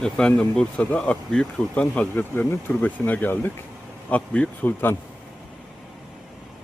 Efendim Bursa'da Akbıyık Sultan Hazretlerinin türbesine geldik. Akbıyık Sultan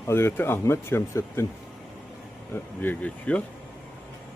Hazreti Ahmet Şemsettin e, diye geçiyor.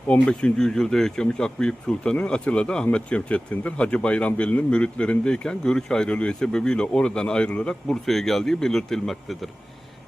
15. yüzyılda yaşamış Akbıyık Sultanı asıl adı Ahmet Şemsettin'dir. Hacı Bayram Veli'nin müritlerindeyken görüş ayrılığı sebebiyle oradan ayrılarak Bursa'ya geldiği belirtilmektedir.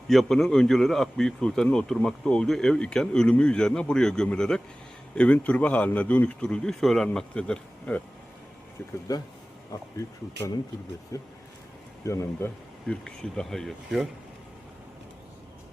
Yapının önceleri Akbıyık Sultan'ın oturmakta olduğu ev iken ölümü üzerine buraya gömülerek evin türbe haline dönüştürüldüğü söylenmektedir. Evet. Şekilde Akbıyık Sultan'ın türbesi yanında bir kişi daha yatıyor.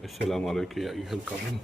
Esselamu Aleyküm ya eyyuhel kavim.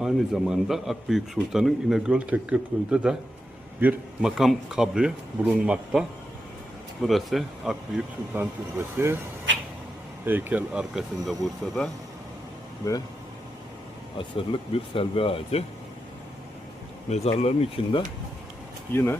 Aynı zamanda Akbıyık Sultan'ın İnegöl Tekkeköy'de de bir makam kabri bulunmakta. Burası Akbıyık Sultan Türbesi. Heykel arkasında Bursa'da ve asırlık bir selvi ağacı. Mezarların içinde yine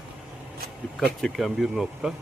dikkat çeken bir nokta.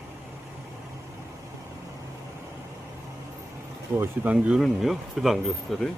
Bu açıdan görünmüyor. Şuradan göstereyim.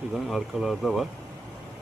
Şuradan arkalarda var.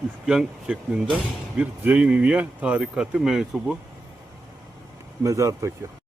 Üçgen şeklinde bir Zeyniye tarikatı mensubu mezar taşı.